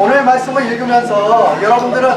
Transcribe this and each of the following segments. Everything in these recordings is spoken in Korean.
오늘 말씀을 읽으면서 여러분들은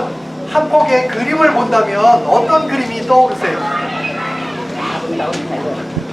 한 폭의 그림을 본다면 어떤 그림이 떠오르세요?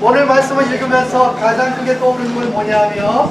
오늘 말씀을 읽으면서 가장 크게 떠오르는 건 뭐냐면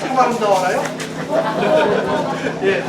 참 아름다워요? 예.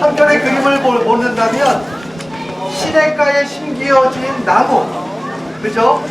한 편의 그림을 보- 보는다면 시냇가에 심기어진 나무 그죠?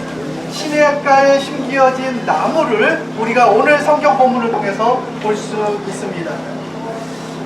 시냇가에 심기어진 나무를 우리가 오늘 성경 본문을 통해서 볼 수 있습니다.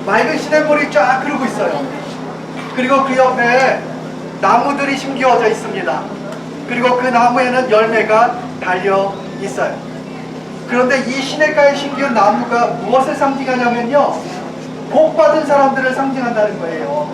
맑은 시냇물이 쫙 흐르고 있어요. 그리고 그 옆에 나무들이 심기어져 있습니다. 그리고 그 나무에는 열매가 달려 있어요. 그런데 이 시냇가에 심기운 나무가 무엇을 상징하냐면요. 복 받은 사람들을 상징한다는 거예요.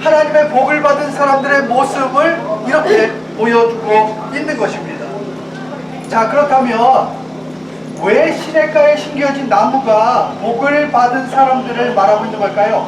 하나님의 복을 받은 사람들의 모습을 이렇게 보여주고 있는 것입니다. 자, 그렇다면 왜 시냇가에 심겨진 나무가 복을 받은 사람들을 말하고 있는 걸까요?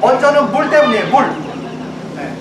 먼저는 물 때문이에요, 물. 네.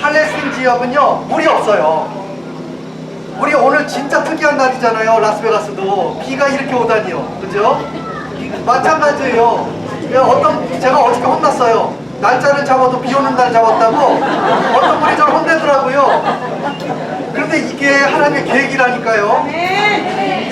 팔레스틴 지역은요, 물이 없어요. 우리 오늘 진짜 특이한 날이잖아요, 라스베가스도. 비가 이렇게 오다니요. 그죠? 마찬가지예요. 예, 어떤, 제가 어저께 혼났어요. 날짜를 잡아도 비 오는 날 잡았다고 어떤 분이 저를 혼내더라고요. 그런데 이게 하나님의 계획이라니까요.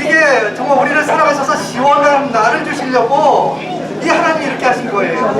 이게 정말 우리를 사랑하셔서 시원한 날을 주시려고 이 하나님이 이렇게 하신 거예요.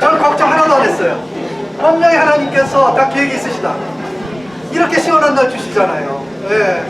저는 걱정 하나도 안 했어요. 분명히 하나님께서 다 계획이 있으시다. 이렇게 시원한 날 주시잖아요. 예.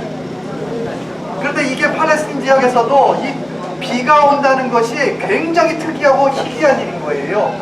그런데 이게 팔레스틴 지역에서도 이 비가 온다는 것이 굉장히 특이하고 희귀한 일인 거예요.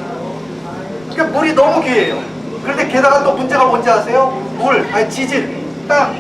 그러니까 물이 너무 귀해요. 그런데 게다가 또 문제가 뭔지 아세요? 물, 아니 지질, 땅.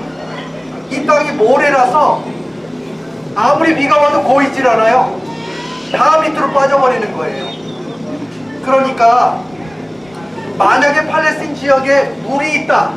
이 땅이 모래라서 아무리 비가 와도 고이질 않아요. 다 밑으로 빠져버리는 거예요. 그러니까 만약에 팔레스틴 지역에 물이 있다.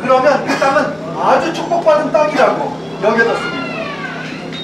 그러면 그 땅은 아주 축복받은 땅이라고 여겨졌습니다.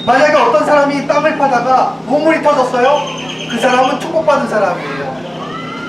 만약에 어떤 사람이 이 땅을 파다가 우물이 터졌어요? 그 사람은 축복받은 사람이에요.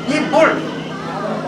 이 물,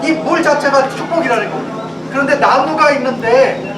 이 물 자체가 축복이라는 겁니다. 그런데 나무가 있는데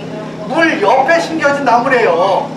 물 옆에 심겨진 나무래요.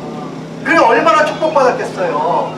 그래 얼마나 축복받았겠어요.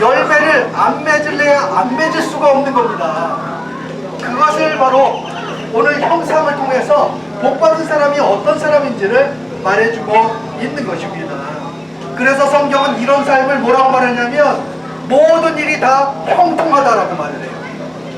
열매를 안 맺을래야 안 맺을 수가 없는 겁니다. 그것을 바로 오늘 형상을 통해서 복받은 사람이 어떤 사람인지를 말해주고 있는 것입니다. 그래서 성경은 이런 삶을 뭐라고 말하냐면 모든 일이 다 형통하다라고 말을 해요.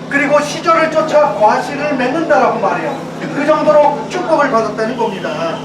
그리고 시절을 쫓아 과실을 맺는다라고 말해요. 그 정도로 축복을 받았다는 겁니다.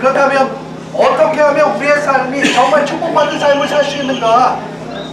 그렇다면 어떻게 하면 우리의 삶이 정말 축복받은 삶을 살 수 있는가?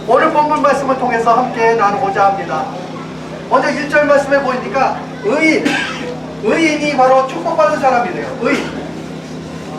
오늘 본문 말씀을 통해서 함께 나누고자 합니다. 먼저 1절 말씀에 보니까 의인, 의인이 바로 축복받은 사람이래요. 의인.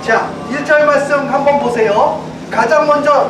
자, 1절 말씀 한번 보세요. 가장 먼저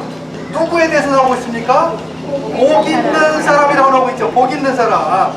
누구에 대해서 나오고 있습니까? 복 있는 사람이라고 나오고 있죠. 복 있는 사람.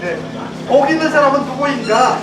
네. 복 있는 사람은 누구인가?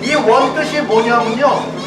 이 원뜻이 뭐냐면요.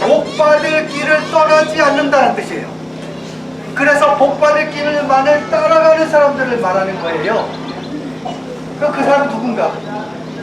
복 받을 길을 떠나지 않는다는 뜻이에요. 그래서 복 받을 길만을 따라가는 사람들을 말하는 거예요. 그 사람은 누군가?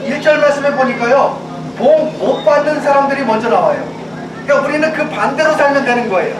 1절 말씀에 보니까요. 복 못 받는 사람들이 먼저 나와요. 그러니까 우리는 그 반대로 살면 되는 거예요.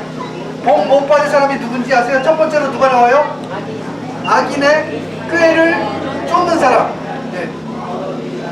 복 못 받은 사람이 누군지 아세요? 첫 번째로 누가 나와요? 악인의 꾀를 쫓는 사람.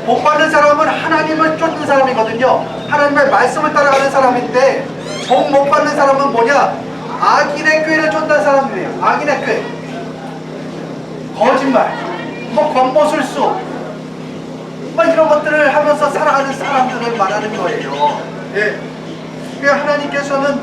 네. 복 받는 사람은 하나님을 쫓는 사람이거든요. 하나님의 말씀을 따라가는 사람인데 복 못 받는 사람은 뭐냐? 악인의 꾀를 쫓는 사람들이에요. 악인의 꾀. 거짓말, 뭐 권모술수, 뭐 이런 것들을 하면서 살아가는 사람들을 말하는 거예요. 예. 그 하나님께서는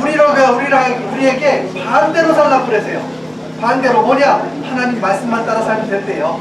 우리가 우리라 우리에게 반대로 살라고 그러세요. 반대로 뭐냐? 하나님 말씀만 따라 살면 된대요.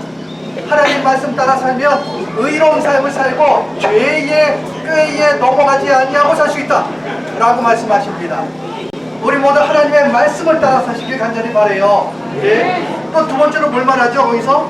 하나님 말씀 따라 살면 의로운 삶을 살고 죄의 꾀에 넘어가지 아니하고 살 수 있다. 라고 말씀하십니다. 우리 모두 하나님의 말씀을 따라 사시길 간절히 바래요. 예. 또두 번째로 뭘 말하죠? 거기서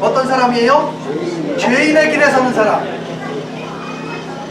어떤 사람이에요? 죄인의 길에 서는 사람.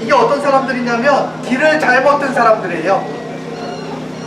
이게 어떤 사람들이냐면 길을 잘못 든 사람들이에요.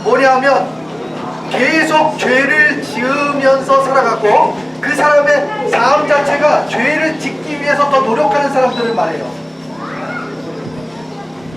뭐냐면 계속 죄를 지으면서 살아가고 그 사람의 삶 자체가 죄를 짓기 위해서 더 노력하는 사람들을 말해요.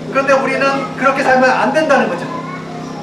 그런데 우리는 그렇게 살면 안 된다는 거죠.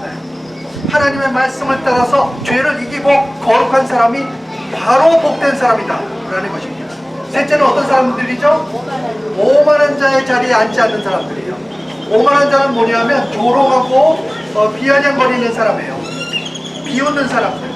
네. 하나님의 말씀을 따라서 죄를 이기고 거룩한 사람이 바로 복된 사람이다 라는 것입니다 셋째는 어떤 사람들이죠? 오만한 자의 자리에 앉지 않는 사람들이에요 오만한 자는 뭐냐면 조롱하고 어, 비아냥거리는 사람이에요 비웃는 사람들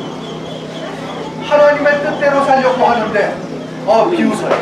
하나님의 뜻대로 살려고 하는데 어 비웃어요.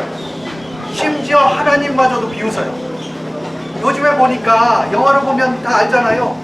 심지어 하나님마저도 비웃어요. 요즘에 보니까 영화를 보면 다 알잖아요.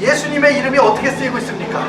예수님의 이름이 어떻게 쓰이고 있습니까?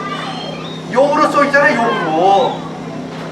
욕으로 써 있잖아요 욕으로.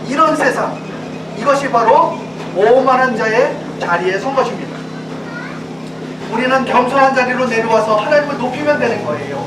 이런 세상. 이것이 바로 오만한 자의 자리에 선 것입니다. 우리는 겸손한 자리로 내려와서 하나님을 높이면 되는 거예요.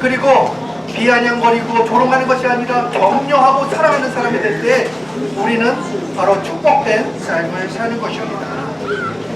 그리고 비아냥거리고 조롱하는 것이 아니라 격려하고 사랑하는 사람이 될 때 우리는 바로 축복된 삶을 사는 것입니다.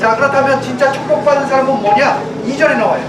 자 그렇다면 진짜 축복받은 사람은 뭐냐? 2절에 나와요.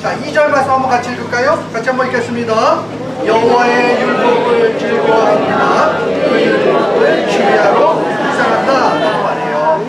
자 2절 말씀 한번 같이 읽을까요? 같이 한번 읽겠습니다. 여호와의 율법을 즐거워합니다. 그 율법을 주야로 묵상한다. 라고 말해요.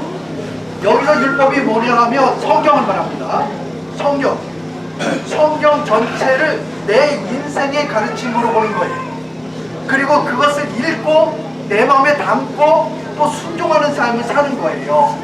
여기서 율법이 뭐냐 하면 성경을 말합니다. 성경. 성경 전체를 내 인생의 가르침으로 보는 거예요. 그리고 그것을 읽고 내 마음에 담고 또 순종하는 삶을 사는 거예요.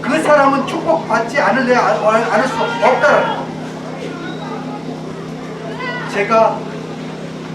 그 사람은 축복받지 않을래 않을 수 없다라는 거. 제가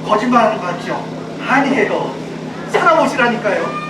거짓말하는 것 같죠? 아니에요. 살아보시라니까요.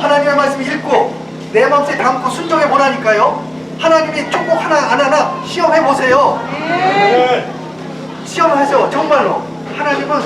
하나님의 말씀 읽고 내 마음속에 담고 순종해 보라니까요. 하나님이 축복 하나 안 하나 시험해 보세요. 시험하세요. 정말로 하나님은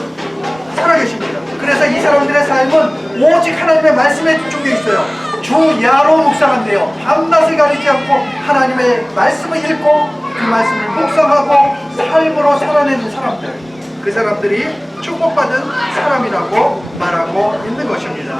살아계십니다. 그래서 이 사람들의 삶은 오직 하나님의 말씀에 집중되어 있어요. 주 야로 묵상한대요. 밤낮을 가리지 않고 하나님의 말씀을 읽고 그 말씀을 묵상하고 삶으로 살아내는 사람들. 그 사람들이 축복받은 사람이라고 말하고 있는 것입니다.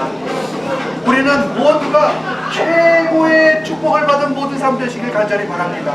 우리는 모두가 최고의 축복을 받은 모든 사람 되시길 간절히 바랍니다.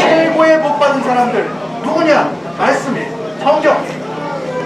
최고의 복 받은 사람들 누구냐? 말씀이 성경.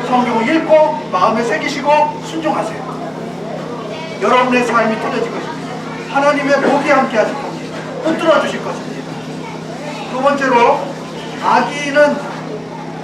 성경을 읽고 마음에 새기시고 순종하세요. 여러분의 삶이 터져질 것입니다. 하나님의 복이 함께 하실 겁니다. 붙들어 주실 것입니다. 두 번째로 아기는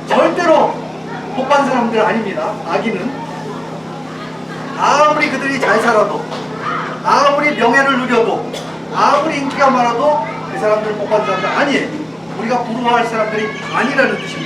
절대로 복 받은 사람들 아닙니다. 아기는 아무리 그들이 잘 살아도 아무리 명예를 누려도 아무리 인기가 많아도 그 사람들 복 받은 사람들 아니에요. 우리가 부러워할 사람들이 아니라는 뜻입니다.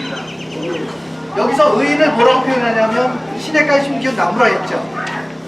여기서 의인을 뭐라고 표현하냐면 시냇가에 심기운 나무라 했죠.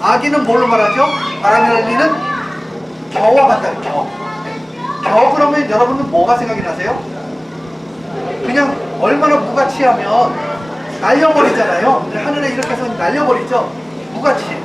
아기는 뭘로 말하죠? 바람에 날리는 겨와 같다. 겨. 겨 그러면 여러분은 뭐가 생각이 나세요? 그냥 얼마나 무가치하면 날려버리잖아요. 하늘에 이렇게 해서 날려버리죠. 무가치.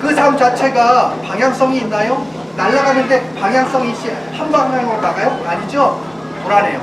그 삶 자체가 방향성이 있나요? 날아가는데 방향성이 한 방향으로 나가요? 아니죠. 불안해요.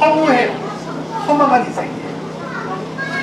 허무해요. 허망한 인생이에요.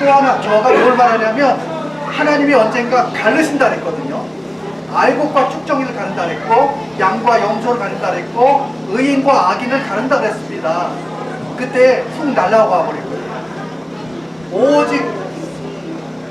또 하나 저가 뭘 말하냐면 하나님이 언젠가 가르신다 그랬거든요. 알곡과 축정이를 가른다 그랬고 양과 염소를 가른다 그랬고 의인과 악인을 가른다 그랬습니다. 그때 훅 날라와 거예요. 오직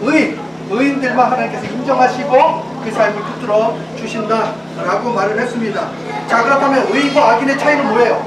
의인, 의인들만 하나님께서 인정하시고 그 삶을 붙들어 주신다라고 말을 했습니다. 자 그렇다면 의인과 악인의 차이는 뭐예요?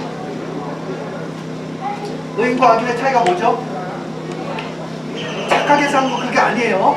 의인과 악인의 차이가 뭐죠? 착하게 사는 거 그게 아니에요.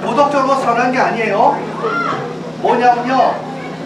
도덕적으로 선한 게 아니에요. 뭐냐면요.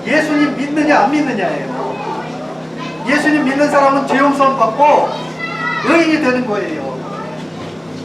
예수님 믿느냐 안 믿느냐예요. 예수님 믿는 사람은 죄 용서를 받고 의인이 되는 거예요.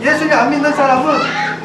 예수님 안 믿는 사람은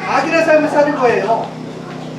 악인의 삶을 사는 거예요.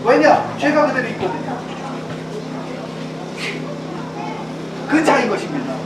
왜냐? 죄가 그대로 있거든요. 그 차이인 것입니다.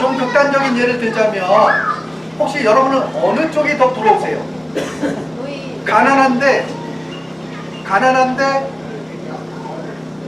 좀 극단적인 예를 들자면 혹시 여러분은 어느 쪽이 더 부러우세요? 가난한데 가난한데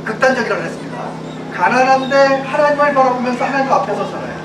극단적이라고 했습니다. 가난한데 하나님을 바라보면서 하나님 앞에서 살아요.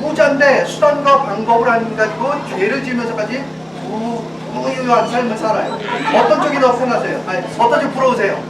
부자인데 수단과 방법을 안 가지고 죄를 지으면서까지 부, 부유한 삶을 살아요. 어떤 쪽이 더 선하세요? 아니, 어떤 쪽이 부러우세요?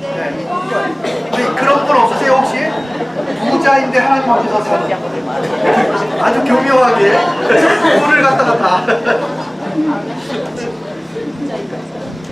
네. 근데 그런 분 없으세요 혹시? 부자인데 하나님 앞에서 사는 아주 교묘하게 불을 갖다가 다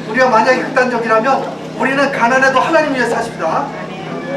우리가 만약에 극단적이라면 우리는 가난해도 하나님 위해 사십니다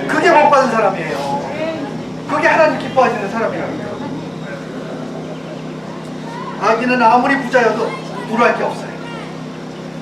그게 복 받은 사람이에요 그게 하나님 기뻐하시는 사람이라고요 아기는 아무리 부자여도 불할 게 없어요.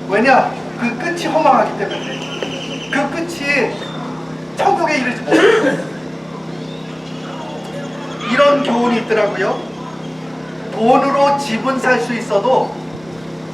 왜냐? 그 끝이 허망하기 때문에. 그 끝이 천국에 이르지 못해요. 이런 교훈이 있더라고요. 돈으로 집은 살 수 있어도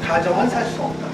가정은 살 수 없다.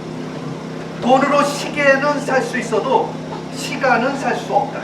돈으로 시계는 살 수 있어도 시간은 살 수 없다.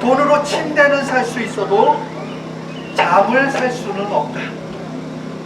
돈으로 침대는 살 수 있어도 잠을 살 수는 없다.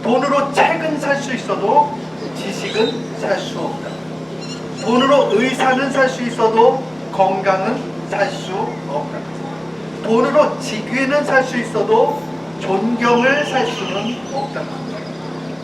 돈으로 책은 살 수 있어도 지식은 살 수 없다. 돈으로 의사는 살 수 있어도 건강은 살수 없다. 돈으로 직위는 살 수 있어도 존경을 살 수는 없다.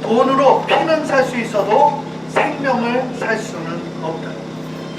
돈으로 피는 살 수 있어도 생명을 살 수는 없다.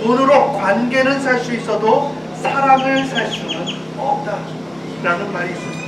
돈으로 관계는 살 수 있어도 사랑을 살 수는 없다. 라는 말이 있습니다.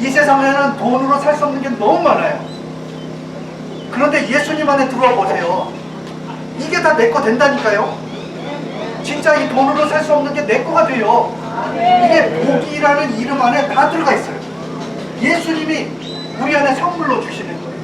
이 세상에는 돈으로 살 수 없는 게 너무 많아요. 그런데 예수님 안에 들어와 보세요. 이게 다 내 거 된다니까요. 진짜 이 돈으로 살 수 없는 게 내 거가 돼요. 이게 복이라는 이름 안에 다 들어가 있어요. 예수님이 우리 안에 선물로 주시는 거예요.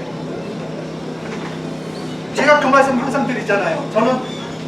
제가 그 말씀 항상 드리잖아요. 저는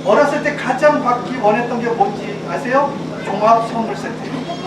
어렸을 때 가장 받기 원했던 게 뭔지 아세요? 종합 선물 세트.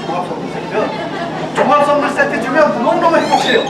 종합 선물 세트. 종합 선물 세트 주면 너무너무 행복해요.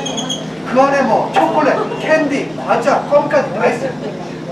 그 안에 뭐 초콜릿, 캔디, 과자, 껌까지 다 있어요.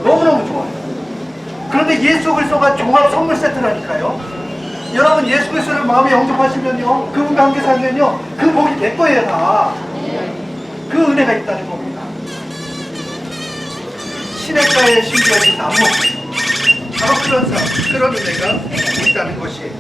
너무너무 좋아요. 그런데 예수 그리스도가 종합 선물 세트라니까요. 여러분 예수 그리스도를 마음에 영접하시면요, 그분과 함께 살면요, 그 복이 내 거예요 다. 그 은혜가 있다는 겁니다. 시냇가에 심겨진 나무, 바로 그런 사람, 그런 은혜가 있다는 것이.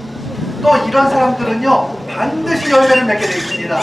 또 이런 사람들은요, 반드시 열매를 맺게 되어 있습니다.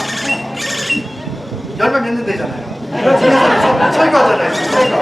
열매 맺는 데잖아요. 뒤에서 설교하잖아요. 설교.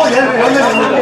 어, 열매, 열매 맺는 데.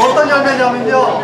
어떤 열매냐면요.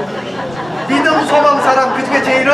믿음, 소망, 사랑 그 중에 제일은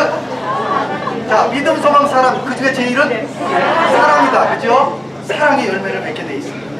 자 믿음, 소망, 사랑 그 중에 제일은 사랑이다. 그죠? 사랑의 열매를 맺게 돼 있습니다.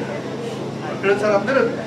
그런 사람들은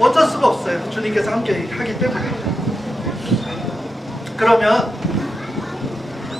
어쩔 수가 없어요. 주님께서 함께 하기 때문에. 그러면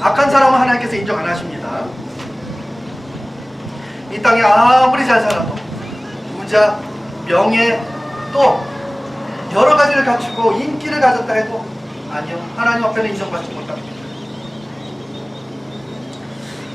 악한 사람은 하나님께서 인정 안 하십니다. 이 땅에 아무리 잘 살아도 부자, 명예, 또 여러 가지를 갖추고 인기를 가졌다 해도 아니요. 하나님 앞에는 인정받지 못합니다.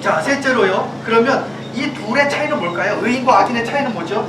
자, 셋째로요. 그러면 이 둘의 차이는 뭘까요? 의인과 악인의 차이는 뭐죠?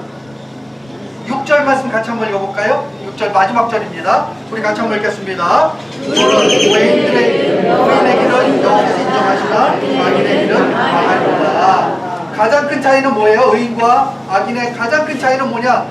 6절 말씀 같이 한번 읽어볼까요? 6절 마지막 절입니다. 우리 같이 한번 읽겠습니다. 물론 의인들의 의인의 길은 여호와께서 인정하시나 악인의 길은 망하리로다. 가장 큰 차이는 뭐예요? 의인과 악인의 가장 큰 차이는 뭐냐?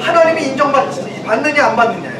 하나님이 인정받지 받느냐 안 받느냐예요.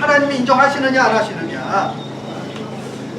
하나님이 인정하시느냐 안 하시느냐.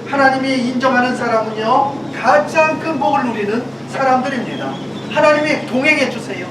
하나님이 인정하는 사람은요 가장 큰 복을 누리는 사람들입니다. 하나님이 동행해 주세요.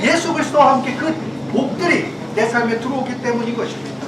예수 그리스도와 함께 그 복들이 내 삶에 들어오기 때문인 것입니다.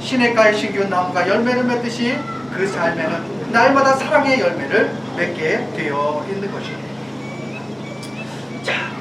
시냇가에 신기운 나무가 열매를 맺듯이 그 삶에는 날마다 사랑의 열매를 맺게 되어 있는 것입니다.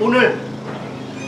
자, 오늘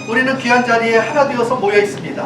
우리는 귀한 자리에 하나 되어서 모여 있습니다.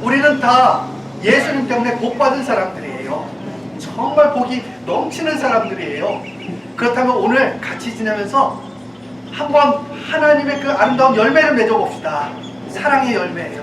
우리는 다 예수님 때문에 복 받은 사람들이에요. 정말 복이 넘치는 사람들이에요. 그렇다면 오늘 같이 지내면서 한번 하나님의 그 아름다운 열매를 맺어 봅시다. 사랑의 열매예요.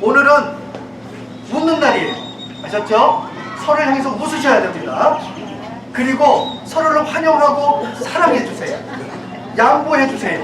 오늘은 웃는 날이에요. 아셨죠? 서로를 향해서 웃으셔야 됩니다. 그리고 서로를 환영하고 사랑해 주세요. 양보해 주세요.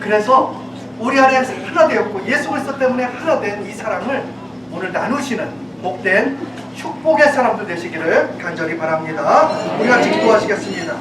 그래서 우리 안에 하나 되었고 예수 그리스도 때문에 하나 된 이 사랑을 오늘 나누시는 복된 축복의 사람들 되시기를 간절히 바랍니다. 우리 같이 기도하시겠습니다.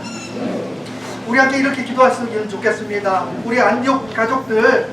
우리 함께 이렇게 기도했으면 좋겠습니다. 우리 안육 가족들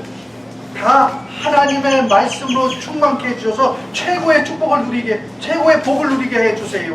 다 하나님의 말씀으로 충만케 해주셔서 최고의 축복을 누리게, 최고의 복을 누리게 해주세요.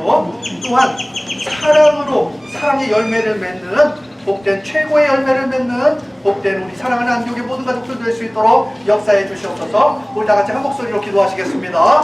또한 사랑으로 사랑의 열매를 맺는 복된 최고의 열매를 맺는 복된 우리 사랑하는 안국의 모든 가족들 될 수 있도록 역사해 주시옵소서 우리 다 같이 한 목소리로 기도하시겠습니다.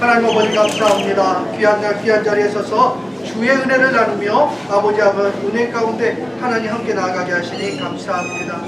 하나님 아버지 감사합니다. 귀한 날 귀한 자리에 서서 주의 은혜를 나누며 아버지 아버지 은혜 가운데 하나님 함께 나아가게 하시니 감사합니다.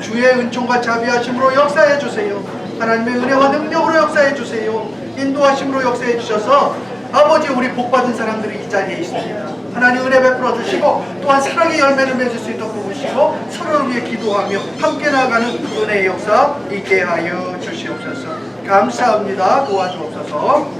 주의 은총과 자비하심으로 역사해 주세요. 하나님의 은혜와 능력으로 역사해 주세요. 인도하심으로 역사해 주셔서 아버지 우리 복 받은 사람들이 이 자리에 있습니다. 하나님 은혜 베풀어 주시고 또한 사랑의 열매를 맺을 수 있도록 도우시고 서로를 위해 기도하며 함께 나가는 은혜의 역사 있게 하여 주시옵소서. 감사합니다. 도와주옵소서.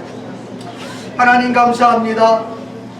하나님 감사합니다.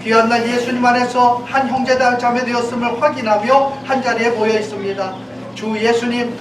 귀한 날 예수님 안에서 한 형제다 자매 되었음을 확인하며 한 자리에 모여 있습니다. 주 예수님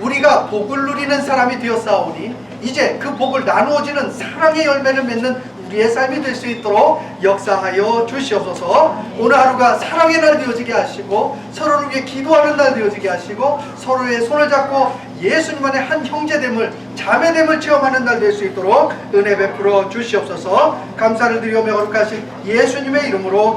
우리가 복을 누리는 사람이 되었사오니 이제 그 복을 나누어지는 사랑의 열매를 맺는 우리의 삶이 될 수 있도록 역사하여 주시옵소서. 오늘 하루가 사랑의 날 되어지게 하시고 서로를 위해 기도하는 날 되어지게 하시고 서로의 손을 잡고 예수님 안에 한 형제됨을 자매됨을 체험하는 날 될 수 있도록 은혜 베풀어 주시옵소서. 감사를 드리오며 거룩하신 예수님의 이름으로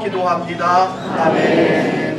기도합니다. 아멘